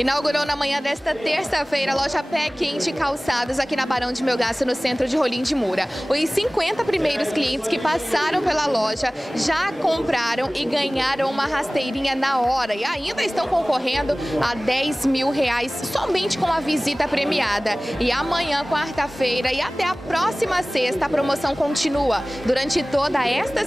Inaugurou na manhã desta terça-feira a loja Pé Quente Calçados aqui na Barão de Melgaço, no centro de Rolim de Moura. Os 50 primeiros clientes que passaram pela loja já compraram e ganharam uma rasteirinha na hora e ainda estão concorrendo a 10 mil reais somente com a visita premiada. E amanhã, quarta-feira e até a próxima sexta, a promoção continua. Durante toda esta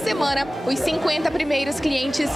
semana, os 50 primeiros clientes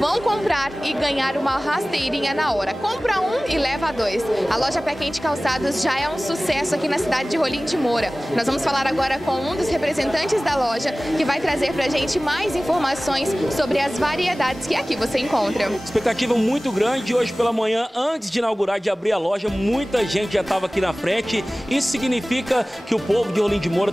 vão comprar e ganhar uma rasteirinha na hora. Compra um e leva dois. A loja Pé Quente Calçados já é um sucesso aqui na cidade de Rolim de Moura. Nós vamos falar agora com um dos representantes da loja que vai trazer pra gente mais informações sobre as variedades que aqui você encontra. Expectativa muito grande hoje pela manhã, antes de inaugurar, de abrir a loja, muita gente já estava aqui na frente. Isso significa que o povo de Rolim de Moura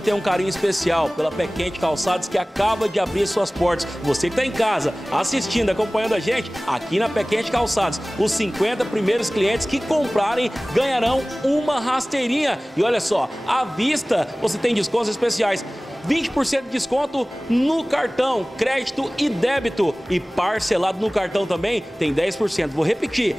tem um carinho especial pela Pé Quente Calçados que acaba de abrir suas portas. Você que está em casa, assistindo, acompanhando a gente, aqui na Pé Quente Calçados, os 50 primeiros clientes que comprarem ganharão uma rasteirinha. E olha só, à vista você tem descontos especiais. 20% de desconto no cartão, crédito e débito. E parcelado no cartão também tem 10%. Vou repetir: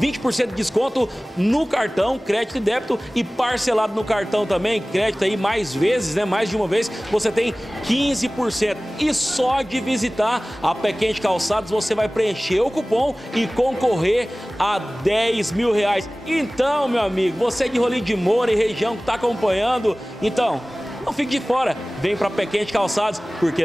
20% de desconto no cartão, crédito e débito. E parcelado no cartão também, crédito aí mais vezes, né? Mais de uma vez, você tem 15%. E só de visitar a Pé Quente Calçados você vai preencher o cupom e concorrer a 10 mil reais. Então, meu amigo, você de Rolim de Moura e região que está acompanhando, então não fique de fora, vem para Pé Quente Calçados, porque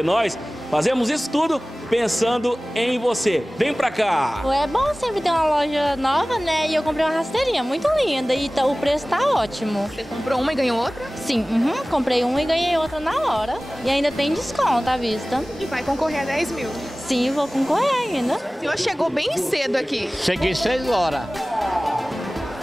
nós fazemos isso tudo pensando em você. Vem pra cá! É bom sempre ter uma loja nova, né? E eu comprei uma rasteirinha muito linda e tá, o preço tá ótimo. Você comprou uma e ganhou outra? Sim, uhum, comprei uma e ganhei outra na hora. E ainda tem desconto à vista. E vai concorrer a 10 mil. Sim, vou concorrer ainda. O senhor chegou bem cedo aqui. Cheguei seis horas.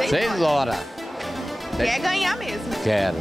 Seis horas. Quer ganhar mesmo. Quero.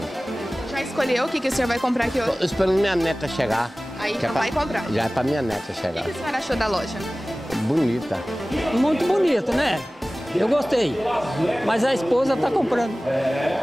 Já escolheu o que, que o senhor vai comprar aqui hoje? Tô esperando minha neta chegar. Aí que já é pra- vai comprar. Já é pra minha neta O chegar. que, que o senhor achou da loja? Bonita. Muito bonito, né? Eu gostei. Mas a esposa tá comprando.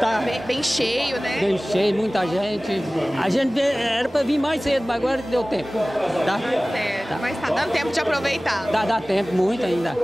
Tá Bem, bem cheio, né? bem cheio, muita gente. A gente era para vir mais cedo, mas agora que deu tempo. Tá? Certo. Mas tá dando tempo de aproveitar. Dá, dá tempo, muito ainda.